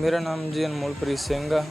ਮੇਰਾ ਨਾਮ ਜੀ ਅਨਮੋਲਪ੍ਰੀਤ ਸਿੰਘ ਆ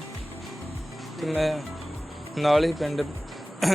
ਤੇ ਮੈਂ ਨਾਲ ਹੀ ਪਿੰਡ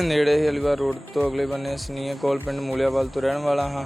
ਨੇੜੇ ਹੀ ਅਲੀਵਾਰ ਰੋਡ ਤੋਂ ਅਗਲੇ ਬੰਨੇ ਸਨੀਏ ਕੋਲ ਪਿੰਡ ਮੂਲਿਆਵਾਲ ਤੋਂ ਰਹਿਣ ਵਾਲਾ ਹਾਂ।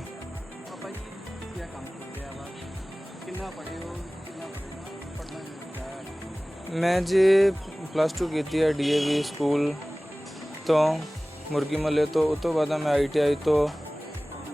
ਪਾਪਾ ਜੀ ਕੀ ਕੰਮ ਕਰਦੇ ਆ ਵਾ? ਕਿੰਨਾ ਪੜ੍ਹੇ ਹੋ? ਕਿੰਨਾ ਪੜ੍ਹਨਾ ਚਾਹਿਆ ਮੈਂ ਜੀ ਪਲੱਸ 2 ਕੀਤੀ ਹੈ ਡੀਏਵੀ ਸਕੂਲ ਤੋਂ ਮੁਰਗੀ ਮੱਲੇ ਤੋਂ। ਉਸ ਤੋਂ ਬਾਅਦ ਮੈਂ ਆਈਟੀਆਈ ਤੋਂ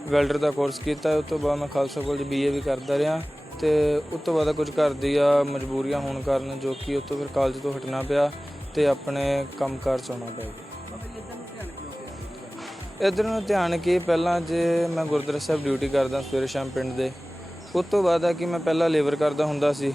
ਵੈਲਡਰ ਦਾ ਕੋਰਸ ਕੀਤਾ। ਉਸ ਤੋਂ ਬਾਅਦ ਮੈਂ ਖਾਲਸਾ ਕਾਲਜ ਬੀਏ ਵੀ ਕਰਦਾ ਰਿਹਾ। ਤੇ ਉਸ ਤੋਂ ਬਾਅਦ ਕੁਝ ਘਰ ਦੀਆਂ ਮਜਬੂਰੀਆਂ ਹੋਣ ਕਾਰਨ ਜੋ ਕਿ ਉਸ ਤੋਂ ਫਿਰ ਕਾਲਜ ਤੋਂ ਹਟਣਾ ਪਿਆ ਤੇ ਆਪਣੇ ਕੰਮਕਾਰ 'ਚ ਆਉਣਾ ਪਿਆ ਇਧਰ ਨੂੰ ਧਿਆਨ ਕੀ ਪਹਿਲਾਂ ਜੇ ਮੈਂ ਗੁਰਦੁਆਰਾ ਸਾਹਿਬ ਡਿਊਟੀ ਕਰਦਾ ਸਵੇਰੇ ਸ਼ਾਮ ਪਿੰਡ ਦੇ ਉਸ ਤੋਂ ਬਾਅਦ ਆ ਕਿ ਮੈਂ ਪਹਿਲਾਂ ਲੇਬਰ ਕਰਦਾ ਹੁੰਦਾ ਸੀ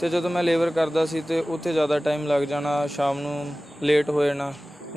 ਤੇ ਜਦੋਂ ਮੈਂ ਲੇਬਰ ਕਰਦਾ ਸੀ ਤੇ ਉੱਥੇ ਜ਼ਿਆਦਾ ਟਾਈਮ ਲੱਗ ਜਾਣਾ ਸ਼ਾਮ ਨੂੰ ਲੇਟ ਹੋ ਜਾਣਾ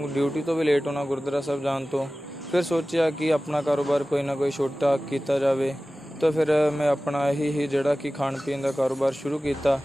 ਡਿਊਟੀ ਤੋਂ ਵੀ ਲੇਟ ਹੋਣਾ ਗੁਰਦੁਆਰਾ ਸਾਹਿਬ ਜਾਣ ਤੋਂ ਫਿਰ ਸੋਚਿਆ ਕਿ ਆਪਣਾ ਕਾਰੋਬਾਰ ਕੋਈ ਨਾ ਕੋਈ ਛੋਟਾ ਕੀਤਾ ਜਾਵੇ ਤਾਂ ਫਿਰ ਮੈਂ ਆਪਣਾ ਇਹੀ ਹੀ ਜਿਹੜਾ ਕਿ ਖਾਣ ਪੀਣ ਦਾ ਕਾਰੋਬਾਰ ਸ਼ੁਰੂ ਕੀਤਾ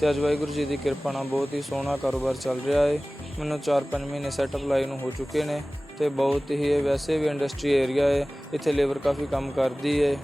ਤੇ ਅੱਜ ਵਾਹਿਗੁਰੂ ਜੀ ਦੀ ਕਿਰਪਾ ਨਾਲ ਬਹੁਤ ਹੀ ਸੋਹਣਾ ਕਾਰੋਬਾਰ ਚੱਲ ਰਿਹਾ ਹੈ ਮੈਨੂੰ 4-5 ਮਹੀਨੇ ਸੈਟਅਪ ਲਾਈ ਨੂੰ ਹੋ ਚੁੱਕੇ ਨੇ ਤੇ ਬਹੁਤ ਹੀ ਇਹ ਵੈਸੇ ਵੀ ਇੰਡਸਟਰੀ ਏਰੀਆ ਹੈ ਇੱਥੇ ਲੇਬਰ ਕਾਫੀ ਕੰਮ ਕਰਦੀ ਹੈ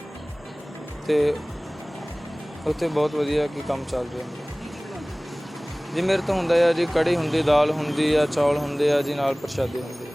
ਤੇ ਉੱਥੇ ਬਹੁਤ ਵਧੀਆ ਕੀ ਕੰਮ ਚੱਲ ਰਿਹਾ ਮੇਰਾ ਜੀ ਮੇਰੇ ਤੋਂ ਹੁੰਦਾ ਆ ਜੀ ਕੜੀ ਹੁੰਦੀ, ਦਾਲ ਹੁੰਦੀ ਆ ਚੌਲ ਹੁੰਦੇ ਆ ਜੀ, ਨਾਲ ਪ੍ਰਸ਼ਾਦੇ ਹੁੰਦੇ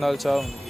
ਨਾਲ ਚਾਹ ਹੁੰਦੀ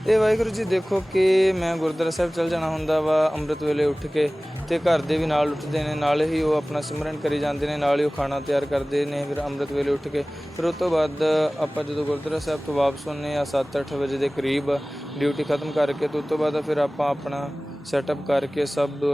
ਇਹ ਵਾਹਿਗੁਰੂ ਜੀ, ਦੇਖੋ ਕਿ ਮੈਂ ਗੁਰਦੁਆਰਾ ਸਾਹਿਬ ਚਲ ਜਾਣਾ ਹੁੰਦਾ ਵਾ ਅੰਮ੍ਰਿਤ ਵੇਲੇ ਉੱਠ ਕੇ ਤੇ ਘਰ ਦੇ ਵੀ ਨਾਲ ਉੱਠਦੇ ਨੇ, ਨਾਲ ਹੀ ਉਹ ਆਪਣਾ ਸਿਮਰਨ ਕਰੀ ਜਾਂਦੇ ਨੇ, ਨਾਲ ਹੀ ਉਹ ਖਾਣਾ ਤਿਆਰ ਕਰਦੇ ਨੇ, ਫਿਰ ਅੰਮ੍ਰਿਤ ਵੇਲੇ ਉੱਠ ਕੇ। ਫਿਰ ਉਸ ਤੋਂ ਬਾਅਦ ਆਪਾਂ ਜਦੋਂ ਗੁਰਦੁਆਰਾ ਸਾਹਿਬ ਤੋਂ ਵਾਪਸ ਹੁੰਨੇ ਆ 7-8 ਵਜੇ ਦੇ ਕਰੀਬ ਡਿਊਟੀ ਖਤਮ ਕਰਕੇ ਤੇ ਉਸ ਤੋਂ ਬਾਅਦ ਫਿਰ ਆਪਾਂ ਆਪਣਾ ਸੈਟਅਪ ਕਰਕੇ ਸਭ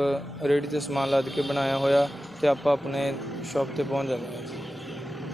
ਰੈਡੀ ਤੇ ਸਮਾਨ ਲੱਦ ਕੇ ਬਣਾਇਆ ਹੋਇਆ ਤੇ ਆਪਾਂ ਆਪਣੇ ਸ਼ਾਪ ਤੇ ਪਹੁੰਚ ਜਾਂਦੇ ਹਾਂ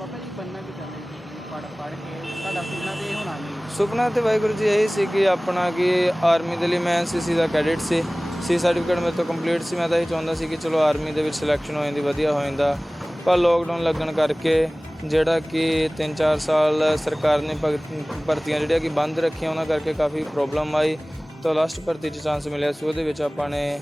ਜੀ ਜੀ ਬੰਨਾ ਵੀ ਚਾਹੁੰਦੇ ਸੀ ਪੜ ਪੜ ਕੇ ਸਾਡਾ ਸੁਪਨਾ ਤੇ ਇਹ ਹੋਣਾ ਨਹੀਂ ਸੁਪਨਾ ਤੇ ਵਾਹਿਗੁਰੂ ਜੀ ਇਹੀ ਸੀ ਕਿ ਆਪਣਾ ਕਿ ਆਰਮੀ ਦੇ ਲਈ ਮੈਂ ਐਨਸੀਸੀ ਦਾ ਕੈਡਿਟ ਸੀ। ਸੀ ਸਰਟੀਫਿਕੇਟ ਮੇਰੇ ਤੋਂ ਕੰਪਲੀਟ ਸੀ। ਮੈਂ ਤਾਂ ਇਹ ਚਾਹੁੰਦਾ ਸੀ ਕਿ ਚਲੋ ਆਰਮੀ ਦੇ ਵਿੱਚ ਸਿਲੈਕਸ਼ਨ ਹੋ ਜਾਂਦੀ, ਵਧੀਆ ਹੋ ਜਾਂਦਾ। ਪਰ ਲੋਕਡਾਊਨ ਲੱਗਣ ਕਰਕੇ ਜਿਹੜਾ ਕਿ 3-4 ਸਾਲ ਸਰਕਾਰ ਨੇ ਭਗਤ- ਭਰਤੀਆਂ ਜਿਹੜੀਆਂ ਕਿ ਬੰਦ ਰੱਖੀਆਂ, ਉਹਨਾਂ ਕਰਕੇ ਕਾਫੀ ਪ੍ਰੋਬਲਮ ਆਈ। ਤਾਂ ਲਾਸਟ ਭਰਤੀ 'ਚ ਚਾਂਸ ਮਿਲਿਆ ਸੀ। ਉਹਦੇ ਵਿੱਚ ਆਪਾਂ ਨੇ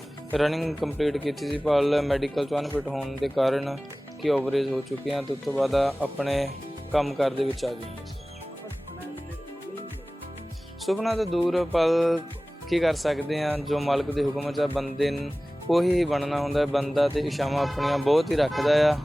ਰਨਿੰਗ ਕੰਪਲੀਟ ਕੀਤੀ ਸੀ। ਪਰ ਮੈਡੀਕਲ 'ਚ ਅਨਫਿਟ ਹੋਣ ਦੇ ਕਾਰਨ ਕਿ ਓਵਰੇਜ ਹੋ ਚੁੱਕੇ ਹਾਂ ਤੇ ਉਸ ਤੋਂ ਬਾਅਦ ਆਪਣੇ ਕੰਮਕਾਰ ਦੇ ਵਿੱਚ ਆ ਗਏ ਸੁਪਨਾ ਤਾਂ ਦੂਰ ਪਰ ਕੀ ਕਰ ਸਕਦੇ ਆ ਜੋ ਮਾਲਕ ਦੇ ਹੁਕਮ 'ਚ ਆ ਬੰਦੇ ਨੂੰ ਉਹੀ ਹੀ ਬਣਨਾ ਹੁੰਦਾ। ਬੰਦਾ ਤੇ ਇਸ਼ਾਵਾਂ ਆਪਣੀਆਂ ਬਹੁਤ ਹੀ ਰੱਖਦਾ ਆ।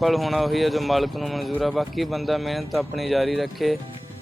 ਪਰ ਹੋਣਾ ਉਹੀ ਹੈ ਜੋ ਮਾਲਕ ਨੂੰ ਮਨਜ਼ੂਰ ਆ ਬਾਕੀ ਬੰਦਾ ਮਿਹਨਤ ਆਪਣੀ ਜਾਰੀ ਰੱਖੇ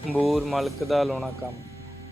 ਬੂਰ ਮਾਲਕ ਦਾ ਲਾਉਣਾ ਕੰਮ।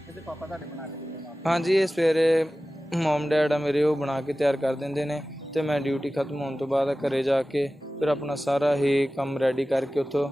ਇਹਦੇ ਪਾਪਾ ਤੁਹਾਡੇ ਬਣਾ ਕੇ ਦਿੰਦੇ ਨੇ? ਹਾਂਜੀ ਇਹ ਸਵੇਰੇ ਮਮ ਡੈਡ ਆ ਮੇਰੇ ਉਹ ਬਣਾ ਕੇ ਤਿਆਰ ਕਰ ਦਿੰਦੇ ਨੇ। ਤੇ ਮੈਂ ਡਿਊਟੀ ਖਤਮ ਹੋਣ ਤੋਂ ਬਾਅਦ ਘਰੇ ਜਾ ਕੇ ਫਿਰ ਆਪਣਾ ਸਾਰਾ ਹੀ ਕੰਮ ਰੈਡੀ ਕਰਕੇ ਉੱਥੋਂ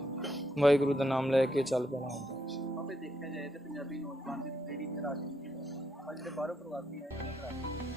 ਵਾਹਿਗੁਰੂ ਦਾ ਨਾਮ ਲੈ ਕੇ ਚੱਲ ਪੈਣਾ ਹੁੰਦਾ। ਪਾਪੇ ਦੇਖਿਆ ਜਾਏ ਤੇ ਪੰਜਾਬੀ ਨੌਜਵਾਨ ਦੀ ਜਿਹੜੀ ਤੇ ਰਾਜੀ ਅੱਜ ਜਿਹੜੇ ਬਾਹਰੋਂ ਪ੍ਰਵਾਸੀ ਆਏ ਦਾ ਰਾਜੀ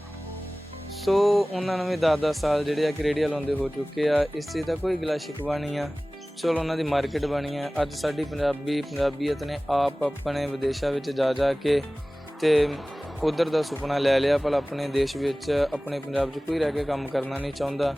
ਸੋ। ਉਹਨਾਂ ਨੂੰ ਵੀ 10-10 ਸਾਲ ਜਿਹੜੇ ਆ ਕ੍ਰੇਡੀਆ ਲਾਉਂਦੇ ਹੋ ਚੁੱਕੇ ਆ ਇਸ ਚੀਜ਼ ਦਾ ਕੋਈ ਗਿਲਾ ਸ਼ਿਕਵਾ ਨਹੀਂ ਆ। ਚਲੋ ਉਹਨਾਂ ਦੀ ਮਾਰਕੀਟ ਬਣੀ ਆ। ਅੱਜ ਸਾਡੀ ਪੰਜਾਬੀ ਪੰਜਾਬੀਅਤ ਨੇ ਆਪ ਆਪਣੇ ਵਿਦੇਸ਼ਾਂ ਵਿੱਚ ਜਾ ਜਾ ਕੇ ਤੇ ਉਧਰ ਦਾ ਸੁਪਨਾ ਲੈ ਲਿਆ ਪਰ ਆਪਣੇ ਦੇਸ਼ ਵਿੱਚ ਆਪਣੇ ਪੰਜਾਬ 'ਚ ਕੋਈ ਰਹਿ ਕੇ ਕੰਮ ਕਰਨਾ ਨਹੀਂ ਚਾਹੁੰਦਾ।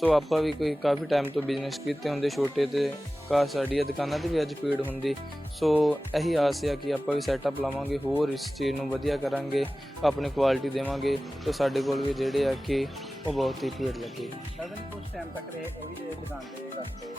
ਸੋ ਆਪਾਂ ਵੀ ਕੋਈ ਕਾਫੀ ਟਾਈਮ ਤੋਂ ਬਿਜ਼ਨਸ ਕੀਤੇ ਹੁੰਦੇ ਛੋਟੇ ਤੇ ਕਾ ਸਾਡੀਆਂ ਦੁਕਾਨਾਂ ਤੇ ਵੀ ਅੱਜ ਭੀੜ ਹੁੰਦੀ। ਸੋ ਇਹੀ ਆਸ ਹੈ ਕਿ ਆਪਾਂ ਵੀ ਸੈਟਅਪ ਲਾਵਾਂਗੇ ਹੋਰ ਇਸ ਚੀਜ਼ ਨੂੰ ਵਧੀਆ ਕਰਾਂਗੇ ਆਪਣੀ ਕੁਆਲਿਟੀ ਦੇਵਾਂਗੇ। ਤੇ ਸਾਡੇ ਕੋਲ ਵੀ ਜਿਹੜੇ ਆ ਕਿ ਉਹ ਬਹੁਤ ਹੀ ਭੀੜ ਲੱਗੇ। ਨਹੀਂ ਕੁਝ ਟਾਈਮ ਤੱਕ ਇਹ ਇਹ ਵੀ ਜਿਹੜੇ ਦੁਕਾਨ ਤੇ ਰੱਖਦੇ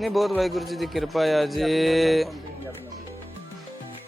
ਨਹੀਂ ਬਹੁਤ ਵਾਹਿਗੁਰੂ ਜੀ ਦੀ ਕਿਰਪਾ ਆ ਜੇ।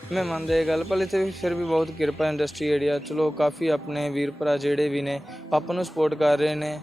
ਮੈਂ ਮੰਨਦਾ ਇਹ ਗੱਲ, ਪਰ ਇੱਥੇ ਫਿਰ ਵੀ ਬਹੁਤ ਕਿਰਪਾ ਇੰਡਸਟਰੀ ਏਰੀਆ ਚਲੋ ਕਾਫੀ ਆਪਣੇ ਵੀਰ ਭਰਾ ਜਿਹੜੇ ਵੀ ਨੇ ਆਪਾਂ ਨੂੰ ਸਪੋਰਟ ਕਰ ਰਹੇ ਨੇ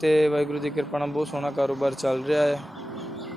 ਤੇ ਵਾਹਿਗੁਰੂ ਦੀ ਕਿਰਪਾ ਨਾਲ ਬਹੁਤ ਸੋਹਣਾ ਕਾਰੋਬਾਰ ਚੱਲ ਰਿਹਾ ਹੈ।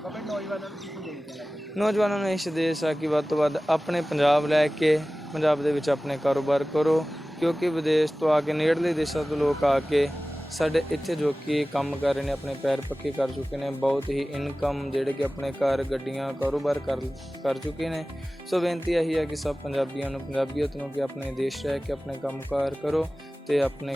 ਪਾਪੇ ਨੌਜਵਾਨਾਂ ਨੂੰ ਕੀ ਸੰਦੇਸ਼ ਦੇਣਾ ਨੌਜਵਾਨਾਂ ਨੂੰ ਇਹ ਸੰਦੇਸ਼ ਆ ਕਿ ਵੱਧ ਤੋਂ ਵੱਧ ਆਪਣੇ ਪੰਜਾਬ ਲੈ ਕੇ, ਪੰਜਾਬ ਦੇ ਵਿੱਚ ਆਪਣੇ ਕਾਰੋਬਾਰ ਕਰੋ, ਕਿਉਂਕਿ ਵਿਦੇਸ਼ ਤੋਂ ਆ ਕੇ, ਨੇੜਲੇ ਦੇਸ਼ਾਂ ਤੋਂ ਲੋਕ ਆ ਕੇ ਸਾਡੇ ਇੱਥੇ ਜੋ ਕਿ ਕੰਮ ਕਰ ਰਹੇ ਨੇ, ਆਪਣੇ ਪੈਰ ਪੱਕੇ ਕਰ ਚੁੱਕੇ ਨੇ, ਬਹੁਤ ਹੀ ਇਨਕਮ ਜਿਹੜੇ ਕਿ ਆਪਣੇ ਘਰ ਗੱਡੀਆਂ, ਕਾਰੋਬਾਰ ਕਰ ਕਰ ਚੁੱਕੇ ਨੇ। ਸੋ ਬੇਨਤੀ ਇਹੀ ਹੈ ਕਿ ਸਭ ਪੰਜਾਬੀਆਂ ਨੂੰ, ਪੰਜਾਬੀਅਤ ਨੂੰ ਕਿ ਆਪਣੇ ਦੇਸ਼ ਰਹਿ ਕੇ ਆਪਣੇ ਕੰਮਕਾਰ ਕਰੋ ਤੇ ਆਪਣੇ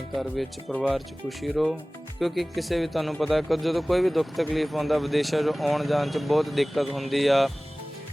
ਘਰ ਵਿੱਚ ਪਰਿਵਾਰ 'ਚ ਖੁਸ਼ੀ ਰਹੋ। ਕਿਉਂਕਿ ਕਿਸੇ ਵੀ ਤੁਹਾਨੂੰ ਪਤਾ ਕਿ ਜਦੋਂ ਕੋਈ ਵੀ ਦੁੱਖ ਤਕਲੀਫ ਆਉਂਦਾ, ਵਿਦੇਸ਼ਾਂ 'ਚੋਂ ਆਉਣ ਜਾਣ 'ਚ ਬਹੁਤ ਦਿੱਕਤ ਹੁੰਦੀ ਆ।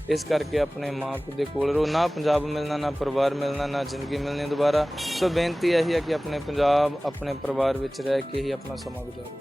ਇਸ ਕਰਕੇ ਆਪਣੇ ਮਾਂ ਪਿਓ ਦੇ ਕੋਲ ਰਹੋ। ਨਾ ਪੰਜਾਬ ਮਿਲਣਾ ਨਾ ਪਰਿਵਾਰ ਮਿਲਣਾ ਨਾ ਜ਼ਿੰਦਗੀ ਮਿਲਣੀ ਦੁਬਾਰਾ। ਸੋ ਬੇਨਤੀ ਇਹੀ ਹੈ ਕਿ ਆਪਣੇ ਪੰਜਾਬ ਆਪਣੇ ਪਰਿਵਾਰ ਵਿੱਚ ਰਹਿ ਕੇ ਹੀ ਆਪਣਾ ਸਮਾਂ ਗੁਜ਼ਾਰੋ।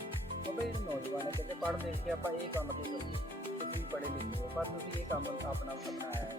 ਇਹ ਨੌਜਵਾਨ ਕਿਤੇ ਪੜ੍ਹ ਲਿਖ ਕੇ ਆਪਾਂ ਇਹ ਕੰਮ ਤੇ ਕਰੀਏ ਤੁਸੀਂ ਪੜ੍ਹੇ ਲਿਖੇ ਹੋ ਪਰ ਤੁਸੀਂ ਇਹ ਕੰਮ ਆਪਣਾ ਅਪਣਾਇਆ ਹੈ।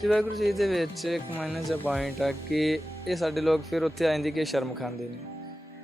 ਜੀ ਵਾਹਿਗੁਰੂ ਜੀ ਦੇ ਵਿੱਚ ਇੱਕ ਮਾਈਨਸ ਦਾ ਪੁਆਇੰਟ ਆ ਕਿ ਇਹ ਸਾਡੇ ਲੋਕ ਫਿਰ ਉੱਥੇ ਆ ਜਾਂਦੀ ਕਿ ਸ਼ਰਮ ਖਾਂਦੇ ਨੇ।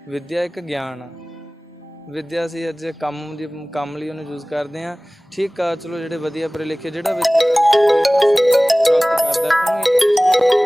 ਵਿਦਿਆ ਇੱਕ ਗਿਆਨ ਆ। ਵਿਦਿਆ ਸੀ ਅੱਜ ਕੰਮ ਦੀ ਕੰਮ ਲਈ ਉਹਨੂੰ ਯੂਜ਼ ਕਰਦੇ ਆ ਠੀਕ ਆ ਚਲੋ ਜਿਹੜੇ ਵਧੀਆ ਪੜ੍ਹੇ ਲਿਖੇ ਜਿਹੜਾ ਕਰਦਾ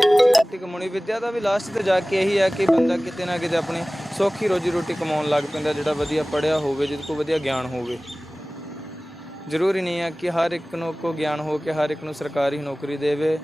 ਉਹਨੂੰ ਰੋਟੀ ਕਮਾਉਣੀ ਵਿਦਿਆ ਦਾ ਵੀ ਲਾਸਟ ਤੇ ਜਾ ਕੇ ਇਹੀ ਹੈ ਕਿ ਬੰਦਾ ਕਿਤੇ ਨਾ ਕਿਤੇ ਆਪਣੀ ਸੌਖੀ ਰੋਜੀ ਰੋਟੀ ਕਮਾਉਣ ਲੱਗ ਪੈਂਦਾ, ਜਿਹੜਾ ਵਧੀਆ ਪੜਿਆ ਹੋਵੇ, ਜਿਹਦੇ ਕੋਲ ਵਧੀਆ ਗਿਆਨ ਹੋਵੇ। ਜ਼ਰੂਰੀ ਨਹੀਂ ਆ ਕਿ ਹਰ ਇੱਕ ਨੂੰ ਕੋ ਗਿਆਨ ਹੋ ਕੇ ਹਰ ਇੱਕ ਨੂੰ ਸਰਕਾਰੀ ਨੌਕਰੀ ਦੇਵੇ।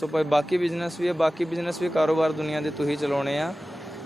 ਸੋ ਭਾਈ, ਬਾਕੀ ਬਿਜ਼ਨਸ ਵੀ ਹੈ ਬਾਕੀ ਬਿਜ਼ਨਸ ਵੀ ਕਾਰੋਬਾਰ ਦੁਨੀਆ ਦੇ ਤੁਸੀਂ ਚਲਾਉਣੇ ਆ।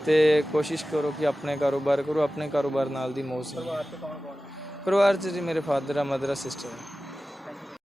ਤੇ ਕੋਸ਼ਿਸ਼ ਕਰੋ ਕਿ ਆਪਣੇ ਕਾਰੋਬਾਰ ਕਰੋ, ਆਪਣੇ ਕਾਰੋਬਾਰ ਨਾਲ ਦੀ ਮੌਜ ਪਰਿਵਾਰ 'ਚ ਕੌਣ ਕੌਣ ਪਰਿਵਾਰ 'ਚ ਜੀ ਮੇਰੇ ਫਾਦਰ ਆ ਮਦਰ ਆ ਸਿਸਟਰ ਆ।